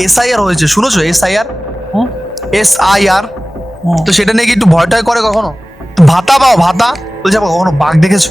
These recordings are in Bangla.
এসআইআর হয়েছে শুনেছো SIR SIR S I R হ্যাঁ। তো সেটা নিয়ে কি একটু ভয় টয় করে কখনো? ভাতা পাও ভাতা? বলছে আবার কখনো বাঘ দেখেছ?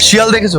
শিয়াল দেখেছ?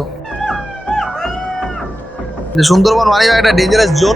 সুন্দরবন মানে একটা ডেঞ্জারাস জোন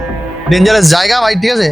ডেঞ্জারাস জায়গা ভাই ঠিক আছে?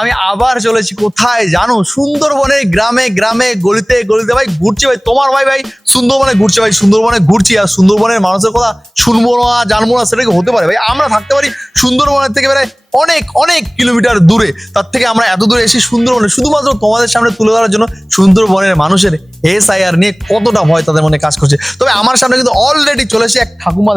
আমি আবার চলেছি কোথায় জানো? সুন্দরবনে, গ্রামে গ্রামে, গলিতে গলিতে। ভাই, ঘুরছি ভাই, তোমার ভাই ভাই, সুন্দরবনে ঘুরছে ভাই, সুন্দরবনে ঘুরছি। আর সুন্দরবনের মানুষের কথা শুনব না, জানব না, সেটা কি হতে পারে? ভাই, আমরা থাকতে পারি সুন্দরবনের থেকে বেড়াই অনেক অনেক কিলোমিটার দূরে। তার থেকে আমরা এত দূরে এসে সুন্দরবনে শুধুমাত্র তোমাদের সামনে তুলে ধরার জন্য সুন্দরবনের মানুষের এস আই আর নিয়ে কতটা ভয় তাদের মনে কাজ করছে। তবে আমার সামনে কিন্তু অলরেডি চলেছে এক ঠাকুমা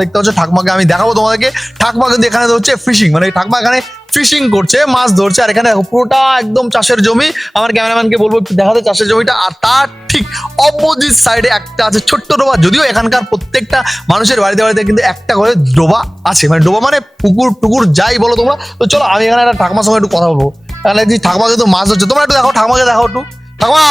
দেখতে হচ্ছে। ঠাকুমাকে আমি দেখাবো তোমাদেরকে। ঠাকুমা কিন্তু এখানে হচ্ছে ফিশিং মানে ঠাকুমা এখানে ফিশিং করছে, মাছ ধরছে, আর এখানে পুরোটা একদম চাষের জমি। আমার ক্যামেরাম্যানকে বলব একটু দেখাতে চাষের জমিটা, আর তার ঠিক অপোজিট সাইডে একটা আছে ছোট্ট ডোবা। যদিও এখানকার প্রত্যেকটা মানুষের বাড়িতে বাড়িতে কিন্তু একটা করে ডোবা আছে। মানে ডোবা মানে পুকুর, টুকুর যাই বলো তোমরা। তো চলো, আমি এখানে একটা ঠাকুমার সঙ্গে একটু কথা বলব। তাহলে যে ঠাকুমা কিন্তু মাছ ধরছে, তোমরা একটু দেখো ঠাকুমাকে দেখো একটু। ঠাকুমা,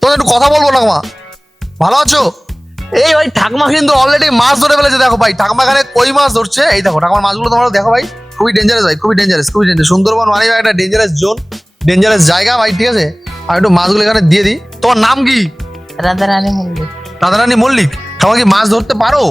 তোমরা একটু কথা বলব ঠাকুমা। ভালো আছো? এই ভাই, ঠাকুমা কিন্তু অলরেডি মাছ ধরে ফেলেছে, দেখো ভাই। ঠাকুমা এখানে কই মাছ ধরছে? এই দেখো, ঠাকুমার মাছগুলো তোমরা দেখো ভাই। খুবই ডেঞ্জারাস ভাই খুবই ডেঞ্জারাস খুবই ডেঞ্জারাস সুন্দরবন মানে ভাই একটা ডেঞ্জারাস জোন ডেঞ্জারাস জায়গা ভাই ঠিক আছে? আমি একটু মাছগুলো এখানে দিয়ে দিই। তোমার নাম কি? রাধারানী মন্দির রাধারানী মল্লিক? ঠাকুমা কি মাছ ধরতে পারো?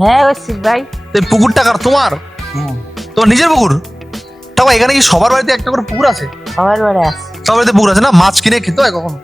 হ্যাঁ অবশ্যই ভাই। তো পুকুরটা কার তোমার? হ্যাঁ। তোমার নিজের পুকুর? ঠাকুমা এখানে কি সবার বাড়িতে একটা করে পুকুর আছে? সবার বাড়ি আছে। সবার বাড়িতে পুকুর আছে না? মাছ কিনে খেতে হয় কখনো?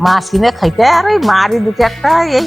মাছ কিনে খাইতে আর ওই মারি দুটো একটা এই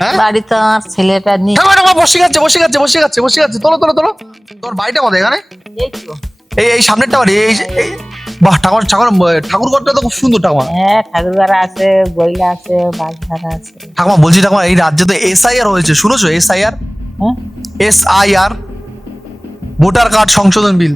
হ্যাঁ? বাড়ি তো আমার ছেলেটা ঠাকুমা ঠাকুমা বসে যাচ্ছে বসে যাচ্ছে বসে যাচ্ছে বসে যাচ্ছে তোলো তোলো তোলো। তোমার বাড়িটা কোথায় এখানে? এই এই সামনেরটা বাড়ি এই বাহ ঠাকুর ঠাকুর ঠাকুর ঘরটা তো খুব সুন্দর ঠাকুমা। হ্যাঁ ঠাকুরবাড়া আছে বইলা আছে বাগধারা আছে। ঠাকুমা বলছি ঠাকুমা এই রাজ্যে তো এসআইআর হয়েছে শুনেছো? এসআইআর? হ্যাঁ? S I R voter card সংশোধন বিল।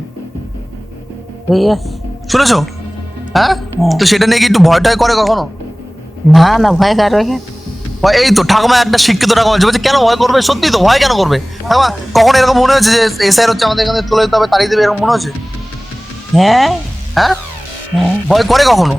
শুনেছো? হ্যাঁ? হ্যাঁ। তো সেটা নিয়ে কি একটু ভয় টয় করে কখনো? না না ভয় কারও এখানে। ভয়- এই তো ঠাকুমা একটা শিক্ষিত ঠাকুমা বলছে বলছে, কেন ভয় করবে? সত্যি তো ভয় কেন করবে? ঠাকুমা কখন এরকম মনে হচ্ছে যে এসআইআর হচ্ছে আমাদের এখানে চলে যেতে হবে তাড়িয়ে দেবে এরকম মনে হচ্ছে হ্যাঁ। হ্যাঁ? হ্যাঁ। ভয় করে কখনো?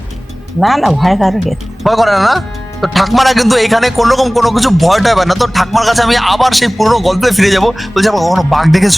না না ভয় কারও ভয় করে না না? তো ঠাকমারা কিন্তু এখানে কোনো রকম কোনো কিছু ভয় টয় পায় না। তো ঠাকমার কাছে আমি আবার সেই পুরনো গল্পে ফিরে যাব বলছি আবার কখনো বাঘ দেখেছ?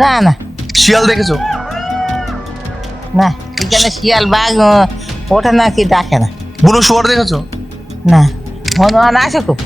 না না। শিয়াল দেখেছ? না এখানে শিয়াল বাঘ ওঠে না কি ডাকে না। বুনো শুয়ার দেখেছ? না। হনুমান আছে খুব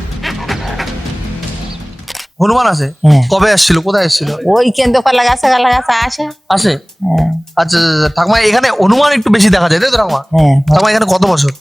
হনুমান আছে? হ্যাঁ। কবে আসছিল? কোথায় এসেছিল? ওই কেন্দ্র কলা গাছে কলা গাছে আসে আসে হ্যাঁ। আচ্ছা আচ্ছা, আচ্ছা। ঠাকুমা এখানে হনুমান একটু বেশি দেখা যায় তাই তো ঠাকুমা? হ্যাঁ। ঠাকুমা এখানে কত বছর?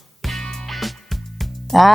তা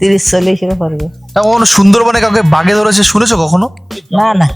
তিরিশ চল্লিশের করবে ঠাকুমা কোনো সুন্দরবনে কাউকে বাঘে ধরেছে শুনেছো কখনো? না না।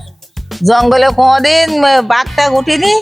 জঙ্গলে কোনোদিন বাঘটা উঠিনি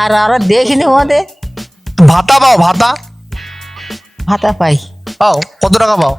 আর আরও দেখিনি ওদের ভাতা পাও ভাতা? ভাতা পাই। পাও? কত টাকা পাও?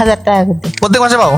হাজার টাকা করে প্রত্যেক মাসে পাও?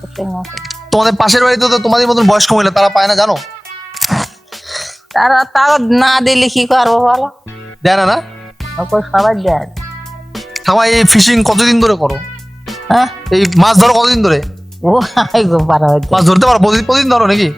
প্রত্যেক মাসে। তোমাদের পাশের বাড়িতে তো তোমাদের মতন বয়স্ক মহিলা তারা পায় না জানো? তারা তাও না দিলে কি করব বলো? দেয় না না? ওকে সবাই দেয়। ঠাকুমা এই ফিশিং কতদিন ধরে করো? হ্যাঁ? এই মাছ ধরো কতদিন ধরে? ও আই গো পারা হইতে মাছ ধরতে পারো? প্রতিদিন প্রতিদিন ধরো নাকি?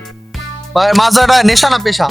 মাছ ধরাটা নেশা না পেশা?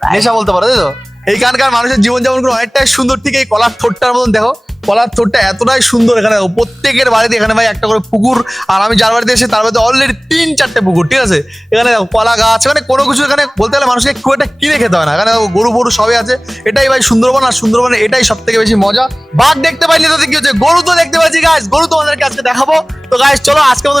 নেশা বলতে পারো তাই তো? এইখানকার মানুষের জীবনযাপন করে অনেকটাই সুন্দর ঠিক এই কলার থোটটার মতন দেখো। কলার থোটটা এতটাই সুন্দর এখানে। প্রত্যেকের বাড়িতে এখানে ভাই একটা করে পুকুর, আর আমি যার বাড়িতে এসে তার বাড়িতে অলরেডি তিন চারটে পুকুর, ঠিক আছে? এখানে কলা গাছ মানে কোনো কিছু এখানে বলতে গেলে মানুষকে খুব একটা কিনে খেতে হয় না। এখানে গরু গরু সবই আছে। এটাই ভাই সুন্দরবন, আর সুন্দরবনে এটাই সব থেকে বেশি মজা। বাঘ দেখতে পাইনি তাতে কি হচ্ছে, গরু তো দেখতে পাচ্ছি গাছ গরু তোমাদেরকে আজকে দেখাবো। তো গাইস চলো আজকে মতো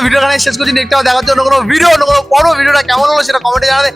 ভিডিও এখানে শেষ করছি। দেখতে দেখার জন্য কোনো ভিডিও অন্য কোনো বড় ভিডিওটা কেমন হলো সেটা কমেন্টে জানাতে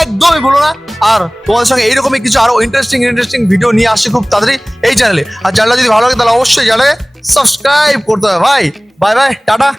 একদমই ভুলো না। আর তোমাদের সঙ্গে এইরকমই কিছু আরও ইন্টারেস্টিং ইন্টারেস্টিং ভিডিও নিয়ে আসছি খুব তাড়াতাড়ি এই চ্যানেলে আর চ্যানেলটা যদি ভালো লাগে, তাহলে অবশ্যই চ্যানেলে সাবস্ক্রাইব করতে হবে। ভাই বাই বাই টাটা।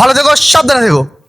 ভালো থেকো, সাবধানে থেকো।